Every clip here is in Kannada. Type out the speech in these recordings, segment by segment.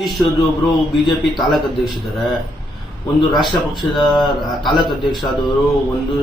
ಜಗದೀಶ್ ಚೌಧರಿ ಒಬ್ರು ಬಿಜೆಪಿ ತಾಲೂಕ್ ಅಧ್ಯಕ್ಷರಿದ್ದಾರೆ ಒಂದು ರಾಷ್ಟ್ರ ಪಕ್ಷದ ತಾಲೂಕು ಅಧ್ಯಕ್ಷ ಆದವರು ಒಂದು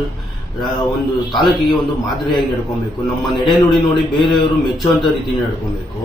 ಒಂದು ತಾಲೂಕಿಗೆ ಒಂದು ಮಾದರಿಯಾಗಿ ನಡ್ಕೊಬೇಕು. ನಮ್ಮ ನಡೆ ನೋಡಿ ನೋಡಿ ಬೇರೆಯವರು ಮೆಚ್ಚುವಂತ ರೀತಿ ನಡ್ಕೊಬೇಕು.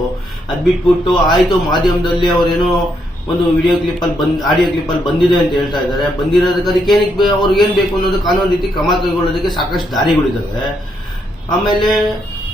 ಅದ್ ಬಿಟ್ಬಿಟ್ಟು ಆಯ್ತು ಮಾಧ್ಯಮದಲ್ಲಿ ಅವರೇನೋ ಒಂದು ವಿಡಿಯೋ ಕ್ಲಿಪ್ ಅಲ್ಲಿ ಬಂದ್, ಆಡಿಯೋ ಕ್ಲಿಪ್ ಅಲ್ಲಿ ಬಂದಿದೆ ಅಂತ ಹೇಳ್ತಾ ಇದ್ದಾರೆ. ಬಂದಿರೋದಕ್ಕೆ ಅದಕ್ಕೆ ಏನಕ್ಕೆ ಬೇ- ಅವ್ರಿಗೆ ಏನ್ ಬೇಕು ಅನ್ನೋದು ಕಾನೂನು ರೀತಿ ಕ್ರಮ ಕೈಗೊಳ್ಳೋದಕ್ಕೆ ಸಾಕಷ್ಟು ದಾರಿಗಳಿದ್ದಾವೆ ಆಮೇಲೆ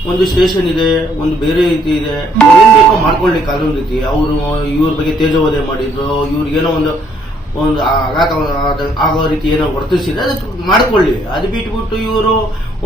ಒಂದು ಸ್ಟೇಷನ್ ಇದೆ, ಒಂದು ಬೇರೆ ರೀತಿ ಇದೆ. ಏನ್ ಬೇಕೋ ಮಾಡ್ಕೊಳ್ಳಿ ಕಾನೂನು ರೀತಿ. ಅವರು ಇವ್ರ ಬಗ್ಗೆ ತೇಜೋವಧೆ ಮಾಡಿದ್ರು ಇವ್ರಿಗೇನೋ ಒಂದು ಒಂದು ಆಘಾತ ಆಗೋ ರೀತಿ ಏನೋ ವರ್ತಿಸಿದ್ರೆ ಅದಕ್ಕೆ ಮಾಡ್ಕೊಳ್ಳಿ ಅದು ಬಿಟ್ಬಿಟ್ಟು ಇವರು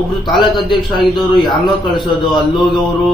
ಒಬ್ರು ತಾಲೂಕು ಅಧ್ಯಕ್ಷ ಆಗಿದ್ದವರು ಯಾರನ್ನೋ ಕಳಿಸೋದು, ಅಲ್ಲೋಗಿ ಅವರು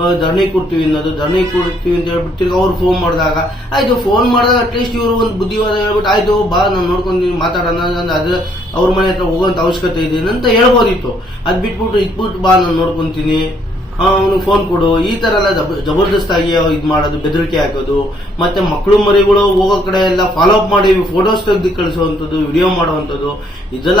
ಧರಣಿ ಕೊಡ್ತೀವಿ ಅನ್ನೋದು, ಧರಣಿ ಕೊಡ್ತೀವಿ ಅಂತ ಹೇಳ್ಬಿಟ್ಟು ತಿರ್ಗಿ ಅವ್ರು ಫೋನ್ ಮಾಡಿದಾಗ, ಆಯ್ತು ಫೋನ್ ಮಾಡಿದಾಗ ಅಟ್ಲೀಸ್ಟ್ ಇವರು ಒಂದು ಬುದ್ಧಿವಾದ ಹೇಳ್ಬಿಟ್ಟು, ಆಯ್ತು ಬಾ, ನಾನು ನೋಡ್ಕೊಂತೀನಿ ಮಾತಾಡೋಣ ಅದ್ರ ಅದು ಅವ್ರ ಮನೆ ಹತ್ರ ಹೋಗೋಂತ ಅವಶ್ಯಕತೆ ಇದೆ ಅಂತ ಹೇಳ್ಬೋದಿತ್ತು. ಅದ್ ಬಿಟ್ಬಿಟ್ಟು ಇಟ್ಬಿಟ್ಟು ಬಾ, ನಾನು ನೋಡ್ಕೊಂತೀನಿ. ಅವನು ಫೋನ್ ಕೊಡು. ಈ ತರ ಎಲ್ಲ ಜಬ- ಜಬರ್ದಸ್ತಾಗಿ ಇದ್ ಮಾಡೋದು, ಬೆದರಿಕೆ ಹಾಕೋದು, ಮತ್ತೆ ಮಕ್ಕಳು ಮರಿಗಳು ಹೋಗೋ ಕಡೆ ಎಲ್ಲ ಫಾಲೋ ಅಪ್ ಮಾಡಿ ಫೋಟೋಸ್ ತೆಗೆದು ಕಳಿಸುವಂಥದ್ದು ವಿಡಿಯೋ ಮಾಡುವಂಥದ್ದು, ಇದೆಲ್ಲ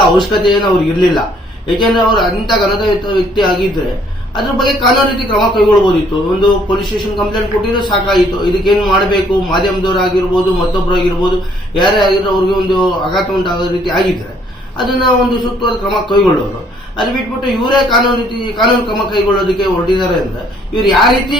ಅವಶ್ಯಕತೆ ಏನು ಅವ್ರಿಗೆ ಇರಲಿಲ್ಲ. ಏಕೆಂದ್ರೆ ಅವ್ರು ಅಂತ ಘನತ ವ್ಯಕ್ತಿ ಆಗಿದ್ರೆ ಅದ್ರ ಬಗ್ಗೆ ಕಾನೂನು ರೀತಿ ಕ್ರಮ ಕೈಗೊಳ್ಬೋದಿತ್ತು. ಒಂದು ಪೊಲೀಸ್ ಸ್ಟೇಷನ್ ಕಂಪ್ಲೇಂಟ್ ಕೊಟ್ಟಿದ್ರೆ ಸಾಕಾಯಿತು. ಇದಕ್ಕೇನು ಮಾಡಬೇಕು? ಮಾಧ್ಯಮದವರಾಗಿರ್ಬೋದು ಮತ್ತೊಬ್ಬರಾಗಿರ್ಬೋದು ಯಾರೇ ಆಗಿರೋ ಅವ್ರಿಗೆ ಒಂದು ಆಘಾತ ಉಂಟಾಗೋ ರೀತಿ ಆಗಿದ್ರೆ ಅದನ್ನ ಒಂದು ಸೂಕ್ತವಾದ ಕ್ರಮ ಕೈಗೊಳ್ಳೋರು. ಅದು ಬಿಟ್ಬಿಟ್ಟು ಇವರೇ ಕಾನೂನು ರೀತಿ, ಕಾನೂನು ಕ್ರಮ ಕೈಗೊಳ್ಳೋದಕ್ಕೆ ಹೊರಟಿದ್ದಾರೆ ಅಂದ್ರೆ, ಇವ್ರು ಯಾವ ರೀತಿ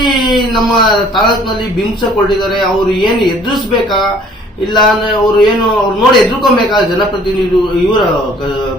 ನಮ್ಮ ತಾಲೂಕಿನಲ್ಲಿ ಬಿಂಬಿಸಕೊಂಡಿದ್ದಾರೆ ಅವ್ರು ಏನು ಎದುರಿಸ್ಬೇಕಾ? ಇಲ್ಲ ಅಂದ್ರೆ ಅವ್ರು ಏನು, ಅವ್ರು ನೋಡಿ ಎದುರ್ಕೊಬೇಕಾ ಜನಪ್ರತಿನಿಧಿ ಇವರ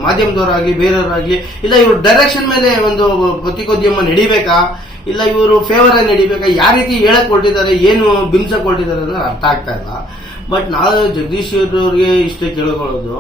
ಮಾಧ್ಯಮದವರಾಗಿ ಬೇರೆಯವರಾಗ್ಲಿ, ಇಲ್ಲ ಇವರು ಡೈರೆಕ್ಷನ್ ಮೇಲೆ ಒಂದು ಪತ್ರಿಕೋದ್ಯಮ ನಡಿಬೇಕಾ? ಇಲ್ಲ ಇವರು ಫೇವರ್ ಆಗಿ ನಡಿಬೇಕಾ? ಯಾವ ರೀತಿ ಹೇಳಕ್ ಹೊರಟಿದ್ದಾರೆ? ಏನು ಬಿಂಸ ಕೊಟ್ಟಿದ್ದಾರೆ ಅನ್ನೋದು ಅರ್ಥ ಆಗ್ತಾ ಇಲ್ಲ. ಬಟ್ ನಾವು ಜಗದೀಶ್ ಅವ್ರಿಗೆ ಇಷ್ಟೇ ಕೇಳ್ಕೊಳ್ಳೋದು,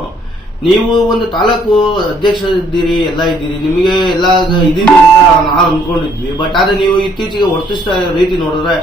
ನೀವು ಒಂದು ತಾಲೂಕು ಅಧ್ಯಕ್ಷ ಇದ್ದೀರಿ, ಎಲ್ಲ ಇದ್ದೀರಿ, ನಿಮಗೆ ಎಲ್ಲ ಇದೀವಿ ಅಂತ ನಾವು ಅನ್ಕೊಂಡಿದ್ವಿ ಬಟ್ ಆದ್ರೆ ನೀವು ಇತ್ತೀಚೆಗೆ ವರ್ತಿಸ್ತಾ ರೀತಿ ನೋಡಿದ್ರೆ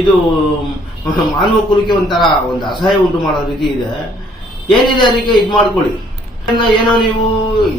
ಇದು ಮಾನವ ಕುಲಕ್ಕೆ ಒಂಥರ ಒಂದು ಅಸಹಾಯ ಉಂಟು ಮಾಡೋ ರೀತಿ ಇದೆ. ಏನಿದೆ ಅದಕ್ಕೆ ಇದು ಮಾಡ್ಕೊಳ್ಳಿ. ಏನೋ ನೀವು,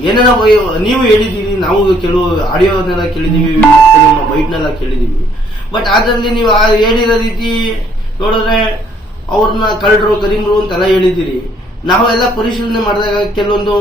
ಏನೇನೋ ನೀವು ಹೇಳಿದ್ದೀರಿ, ನಾವು ಕೆಲವು ಆಡಿಯೋನೆಲ್ಲ ಕೇಳಿದ್ದೀವಿ, ನಿಮ್ಮ ಬೈಟ್ನೆಲ್ಲ ಕೇಳಿದೀವಿ ಬಟ್ ಅದರಲ್ಲಿ ನೀವು ಹೇಳಿರೋ ರೀತಿ ನೋಡಿದ್ರೆ ಅವ್ರನ್ನ ಕಳ್ಳರು, ಕರಿಮರು ಅಂತೆಲ್ಲ ಹೇಳಿದ್ದೀರಿ. ನಾವೆಲ್ಲ ಪರಿಶೀಲನೆ ಮಾಡಿದಾಗ ಕೆಲವೊಂದು,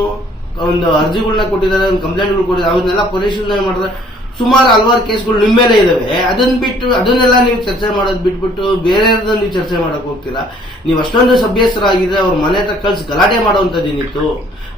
ಒಂದು ಅರ್ಜಿಗಳನ್ನ ಕೊಟ್ಟಿದ್ದಾರೆ, ಒಂದು ಕಂಪ್ಲೇಂಟ್ಗಳು ಕೊಟ್ಟಿದ್ದಾರೆ, ಅವನ್ನೆಲ್ಲ ಪರಿಶೀಲನೆ ಮಾಡಿದ್ರೆ ಸುಮಾರು ಹಲವಾರು ಕೇಸ್ಗಳು ನಿಮ್ಮ ಮೇಲೆ ಇದಾವೆ. ಅದನ್ನ ಬಿಟ್ಟು, ಅದನ್ನೆಲ್ಲ ನೀವು ಚರ್ಚೆ ಮಾಡೋದು ಬಿಟ್ಬಿಟ್ಟು ಬೇರೆ ನೀವು ಚರ್ಚೆ ಮಾಡಕ್ ಹೋಗ್ತೀರಾ? ನೀವು ಅಷ್ಟೊಂದು ಸಭ್ಯಸ್ಥರಾಗಿದ್ರೆ ಅವ್ರ ಮನೆ ಹತ್ರ ಕಳ್ಸಿ ಗಲಾಟೆ ಮಾಡುವಂತದ್ದೇನಿತ್ತು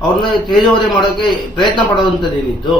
ಅವ್ರನ್ನ ತೇಜೋವರೆ ಮಾಡೋಕೆ ಪ್ರಯತ್ನ ಪಡುವಂತದ್ದೇನಿತ್ತು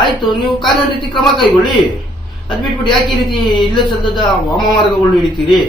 ಆಯ್ತು, ನೀವು ಕಾನೂನು ರೀತಿ ಕ್ರಮ ಕೈಗೊಳ್ಳಿ. ಅದ್ ಬಿಟ್ಬಿಟ್ಟು ಯಾಕೆ ಈ ರೀತಿ ಇಲ್ಲ ಸದ್ಯದ ವಾಮ ಮಾರ್ಗಗಳು ಹಿಡಿತೀರಿ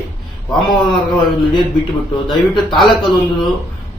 ವಾಮ ಮಾರ್ಗಗಳು ಹಿಡಿಯೋದು ಬಿಟ್ಟುಬಿಟ್ಟು ದಯವಿಟ್ಟು ತಾಲೂಕದೊಂದು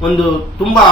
ಒಂದು ತುಂಬಾ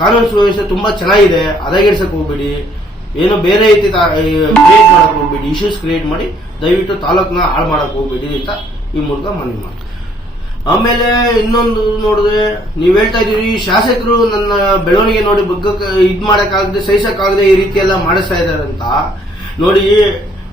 ಕಾನೂನು ಸುವ್ಯವಸ್ಥೆ ತುಂಬಾ ಚೆನ್ನಾಗಿದೆ. ಅದಗಿಡ್ಸಕ್ ಹೋಗ್ಬೇಡಿ. ಏನೋ ಬೇರೆ ರೀತಿ ಕ್ರಿಯೇಟ್ ಮಾಡಕ್ ಹೋಗ್ಬೇಡಿ ಇಶ್ಯೂಸ್ ಕ್ರಿಯೇಟ್ ಮಾಡಿ ದಯವಿಟ್ಟು ತಾಲೂಕ್ನ ಹಾಳು ಮಾಡಕ್ ಹೋಗ್ಬೇಡಿ ಅಂತ ಈ ಮೂಲಕ ಮನವಿ ಮಾಡಿ ಆಮೇಲೆ ಇನ್ನೊಂದು ನೋಡಿದ್ರೆ ನೀವ್ ಹೇಳ್ತಾ ಇದೀರಿ ಶಾಸಕರು ನನ್ನ ಬೆಳವಣಿಗೆ ನೋಡಿ ಬಗ್ಗಕ್ಕೆ ಇದ್ ಮಾಡಕ್ಕಾಗದೆ, ಸಹಿಸಕ್ಕಾಗದೆ ಈ ರೀತಿ ಎಲ್ಲ ಮಾಡಿಸ್ತಾ ಇದಾರೆ ಅಂತ. ನೋಡಿ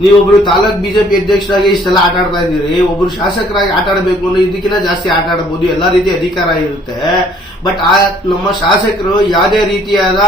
ನೀವೊಬ್ರು ತಾಲೂಕ್ ಬಿಜೆಪಿ ಅಧ್ಯಕ್ಷರಾಗಿ ಇಷ್ಟೆಲ್ಲ ಆಟ ಆಡ್ತಾ ಇದ್ದೀರಿ, ಒಬ್ರು ಶಾಸಕರಾಗಿ ಆಟ ಆಡಬೇಕು ಅಂದ್ರೆ ಇದಕ್ಕಿಂತ ಜಾಸ್ತಿ ಆಟ ಆಡಬಹುದು ಎಲ್ಲಾ ರೀತಿ ಅಧಿಕಾರ ಇರುತ್ತೆ. ಬಟ್ ಆ ನಮ್ಮ ಶಾಸಕರು ಯಾವುದೇ ರೀತಿಯಾದ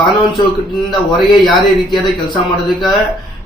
ಕಾನೂನು ಚೌಕಟ್ಟಿನಿಂದ ಹೊರಗೆ ಯಾವುದೇ ರೀತಿಯಾದ ಕೆಲಸ ಮಾಡೋದಕ್ಕೆ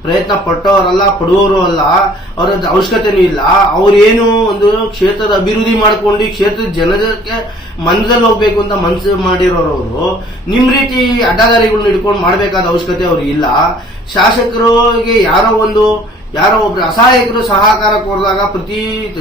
ಪ್ರಯತ್ನ ಪಟ್ಟವರಲ್ಲ ಪಡುವವರು ಅಲ್ಲ ಅವರ ಅವಶ್ಯಕತೆನೂ ಇಲ್ಲ. ಅವ್ರೇನು ಒಂದು ಕ್ಷೇತ್ರದ ಅಭಿವೃದ್ಧಿ ಮಾಡ್ಕೊಂಡು ಕ್ಷೇತ್ರದ ಜನಕ್ಕೆ ಮನದಲ್ಲಿ ಹೋಗ್ಬೇಕು ಅಂತ ಮನಸ್ಸು ಮಾಡಿರೋರವರು, ನಿಮ್ ರೀತಿ ಅಡ್ಡದಾರಿಗಳನ್ನ ಇಟ್ಕೊಂಡು ಮಾಡಬೇಕಾದ ಅವಶ್ಯಕತೆ ಅವ್ರಿಗೆ ಇಲ್ಲ. ಶಾಸಕರಿಗೆ ಯಾರೋ ಒಂದು ಯಾರೋ ಒಬ್ರು ಅಸಹಾಯಕರು ಸಹಕಾರ ಕೋರಿದಾಗ ಪ್ರತಿ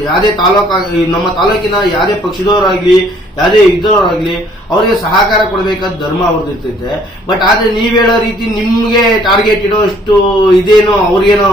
ಯಾವುದೇ ತಾಲೂಕ ನಮ್ಮ ತಾಲೂಕಿನ ಯಾವುದೇ ಪಕ್ಷದವರಾಗ್ಲಿ, ಯಾವುದೇ ಇದ್ದವರಾಗ್ಲಿ, ಅವರಿಗೆ ಸಹಕಾರ ಕೊಡಬೇಕಾದ ಧರ್ಮ ಅವ್ರದ್ದು ಇರ್ತೈತೆ. ಬಟ್ ಆದ್ರೆ ನೀವ್ ಹೇಳೋ ರೀತಿ ನಿಮ್ಗೆ ಟಾರ್ಗೆಟ್ ಇಡೋಷ್ಟು ಇದೇನೋ ಅವ್ರಿಗೇನು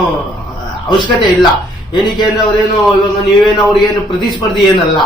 ಅವಶ್ಯಕತೆ ಇಲ್ಲ. ಏನಕ್ಕೆ ಅಂದ್ರೆ ಅವ್ರೇನು ಇವಾಗ ನೀವೇನು ಅವ್ರಿಗೇನು ಪ್ರತಿಸ್ಪರ್ಧಿ ಏನಲ್ಲ.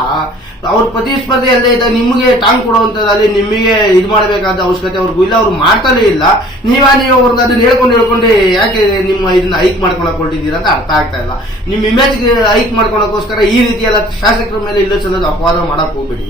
ಅವ್ರ ಪ್ರತಿಸ್ಪರ್ಧಿ ಅಲ್ಲದೆ ಇದ್ದಾಗ ನಿಮಗೆ ಟಾಂಗ್ ಕೊಡುವಂಥದ್ದಲ್ಲಿ ನಿಮಗೆ ಇದು ಮಾಡಬೇಕಾದ ಅವಶ್ಯಕತೆ ಅವ್ರಿಗೂ ಇಲ್ಲ, ಅವ್ರು ಮಾಡ್ತಾನೆ ಇಲ್ಲ. ನೀವೇ ನೀವು ಅವ್ರನ್ನ ಅದನ್ನ ಹೇಳ್ಕೊಂಡು ಹೇಳ್ಕೊಂಡು ಯಾಕೆ ನಿಮ್ಮ ಇದನ್ನ ಹೈಕ್ ಮಾಡ್ಕೊಳಕ್ ಅಂತ ಅರ್ಥ ಆಗ್ತಾ ಇಲ್ಲ. ನಿಮ್ಮ ಇಮೇಜ್ ಹೈಕ್ ಮಾಡ್ಕೊಳಕ್ಕೋಸ್ಕರ ಈ ರೀತಿಯೆಲ್ಲ ಶಾಸಕರ ಮೇಲೆ ಇಲ್ಲ ಸಲ್ಲದ ಅಪವಾದ ಮಾಡಕ್ ಹೋಗ್ಬೇಡಿ.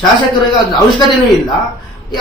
ಶಾಸಕರಿಗೆ ಅದ್ರ ಅವಶ್ಯಕತೆನೂ ಇಲ್ಲ.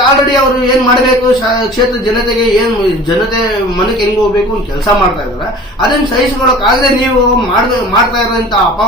ಆಲ್ರೆಡಿ ಅವರು ಏನ್ ಮಾಡಬೇಕು? ಕ್ಷೇತ್ರ ಜನತೆಗೆ ಏನ್ ಜನತೆ ಮನಕ್ಕೆ ಹೆಂಗ್ ಹೋಗ್ಬೇಕು ಅಂತ ಕೆಲಸ ಮಾಡ್ತಾ ಇದಾರೆ. ಅದನ್ನ ಸಹಿಸಿಕೊಳ್ಳೋಕಾಗದೆ ನೀವು ಮಾಡ್ದೆ ಮಾಡ್ತಾ ಇರೋಂತ ಅಪ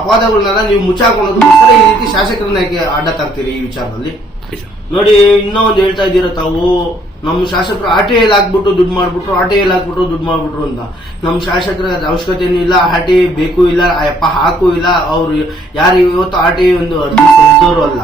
ಅಪವಾದಗಳನ್ನೆಲ್ಲ ನೀವು ಮುಚ್ಚಾಕೊಳ್ಳೋದಕ್ಕೋಸ್ಕರ ಈ ರೀತಿ ಶಾಸಕರನ್ನ ಯಾಕೆ ಅಡ್ಡ ತರ್ತೀರಿ ಈ ವಿಚಾರದಲ್ಲಿ? ನೋಡಿ ಇನ್ನೂ ಒಂದು ಹೇಳ್ತಾ ಇದ್ದೀರಾ ತಾವು? ನಮ್ಮ ಶಾಸಕರು ಆರ್ ಟಿ ಹಾಕ್ಬಿಟ್ಟು ದುಡ್ಡು ಮಾಡ್ಬಿಟ್ರು ಆರ್ ಟಿ ಐಲ್ ಹಾಕ್ಬಿಟ್ರು ದುಡ್ಡು ಮಾಡ್ಬಿಟ್ರು ಅಂತ. ನಮ್ಮ ಶಾಸಕರ ಅವಶ್ಯಕತೆ ಅವಶ್ಯಕತೆನೂ ಇಲ್ಲ ಆರ್ ಟಿ ಬೇಕು ಇಲ್ಲ ಅಪ್ಪ ಹಾಕು ಇಲ್ಲ. ಅವ್ರು ಯಾರು ಇವತ್ತು ಆರ್ ಟಿ ಒಂದು ಅರ್ಜಿ ಸಲ್ಲಿಸೋರು ಅಲ್ಲ.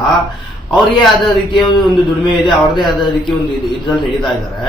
ಅವ್ರಿಗೆ ಆದ ರೀತಿಯ ಒಂದು ದುಡಿಮೆ ಇದೆ ಅವ್ರದೇ ಆದ ರೀತಿಯ ಒಂದು ಇದು ಇದ್ರಲ್ಲಿ ನಡೀತಾ ಇದ್ದಾರೆ.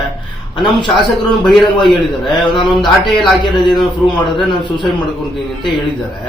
ನಮ್ಮ ಶಾಸಕರು ಬಹಿರಂಗವಾಗಿ ಹೇಳಿದ್ದಾರೆ. ನಾನೊಂದು ಆಟೆಯಲ್ಲಿ ಹಾಕಿರೋದೇನೋ ಪ್ರೂವ್ ಮಾಡಿದ್ರೆ ನಾನು ಸೂಸೈಡ್ ಮಾಡ್ಕೊಂತೀನಿ ಅಂತ ಹೇಳಿದ್ದಾರೆ.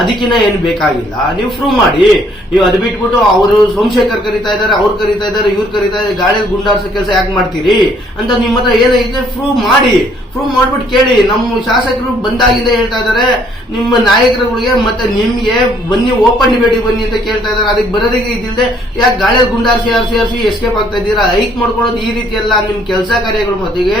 ಅದಕ್ಕಿನ್ನ ಏನು ಬೇಕಾಗಿಲ್ಲ. ನೀವು ಪ್ರೂವ್ ಮಾಡಿ. ನೀವು ಅದು ಬಿಟ್ಬಿಟ್ಟು ಅವರು ಸೋಮಶೇಖರ್ ಕರಿತಾ ಇದ್ದಾರೆ, ಅವ್ರು ಕರಿತಾ ಇದ್ದಾರೆ, ಇವ್ರು ಕರಿತಾ ಇದ್ದಾರೆ ಗಾಡಿಯಲ್ಲಿ ಗುಂಡಾಡ್ಸೋ ಕೆಲಸ ಯಾಕೆ ಮಾಡ್ತೀರಿ? ಅಂತ ನಿಮ್ಮ ಹತ್ರ ಏನೈತೆ ಪ್ರೂವ್ ಮಾಡಿ. ಪ್ರೂವ್ ಮಾಡ್ಬಿಟ್ಟು ಕೇಳಿ. ನಮ್ಮ ಶಾಸಕರು ಬಂದಾಗಿಂದ ಹೇಳ್ತಾ ಇದ್ದಾರೆ ನಿಮ್ಮ ನಾಯಕರುಗಳಿಗೆ ಮತ್ತೆ ನಿಮ್ಗೆ ಬನ್ನಿ, ಓಪನ್ ಬೇಡಿ ಬನ್ನಿ ಅಂತ ಕೇಳ್ತಾ ಇದ್ದಾರೆ ಅದಕ್ಕೆ ಬರೋದಕ್ಕೆ ಇದಿಲ್ಲದೆ ಯಾಕೆ ಗಾಳಿಯ ಗುಂಡಾರ್ಸಿ, ಆರ್ಸಿ ಆರ್ಸಿ ಎಸ್ಕೇಪ್ ಆಗ್ತಾ ಇದ್ದೀರಾ? ಹೈಕ್ ಮಾಡ್ಕೊಳ್ಳೋದು ಈ ರೀತಿ ಎಲ್ಲ ನಿಮ್ ಕೆಲಸ ಕಾರ್ಯಗಳ ಮತ್ತಿಗೆ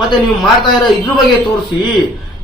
ಮತ್ತೆ ನೀವು ಮಾಡ್ತಾ ಇರೋ ಇದ್ರ ಬಗ್ಗೆ ತೋರಿಸಿ.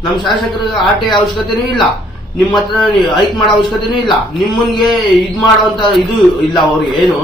ನಮ್ಮ ಶಾಸಕರಿಗೆ ಆಟೆ ಅವಶ್ಯಕತೆನೂ ಇಲ್ಲ. ನಿಮ್ಮ ಹತ್ರ ಹೈಕ್ ಮಾಡೋ ಅವಶ್ಯಕತೆನೂ ಇಲ್ಲ. ನಿಮ್ಮನ್ಗೆ ಇದು ಮಾಡೋಂತ ಇದು ಇಲ್ಲ ಅವ್ರಿಗೆ ಏನು.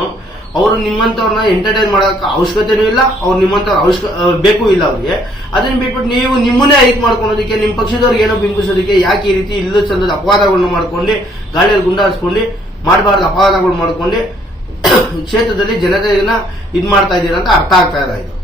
ಅವರು ನಿಮ್ಮಂತವ್ರನ್ನ ಎಂಟರ್ಟೈನ್ ಮಾಡೋಕೆ ಅವಶ್ಯಕತೆನೂ ಇಲ್ಲ, ಅವ್ರು ನಿಮ್ಮಂತವ್ರ ಅವಶ್ಯಕ ಬೇಕು ಇಲ್ಲ ಅವ್ರಿಗೆ. ಅದನ್ನ ಬಿಟ್ಬಿಟ್ಟು ನೀವು ನಿಮ್ಮನ್ನೇ ಐಕ್ ಮಾಡ್ಕೊಳೋದಕ್ಕೆ ನಿಮ್ಮ ಪಕ್ಷದವ್ರಿಗೆ ಏನೋ ಬಿಂಬಿಸೋದಕ್ಕೆ ಯಾಕೆ ಈ ರೀತಿ ಇಲ್ಲದ ಚಂದದ ಅಪವಾದಗಳನ್ನ ಮಾಡ್ಕೊಂಡು, ಗಾಳಿಯಲ್ಲಿ ಗುಂಡಾಡಿಸ್ಕೊಂಡು, ಮಾಡಬಾರ್ದು ಅಪವಾದಗಳು ಮಾಡ್ಕೊಂಡು, ಕ್ಷೇತ್ರದಲ್ಲಿ ಜನತೆಯನ್ನ ಇದ್ ಮಾಡ್ತಾ ಇದ್ದೀರಾ ಅಂತ ಅರ್ಥ ಆಗ್ತಾ ಇದೆ ಇದು.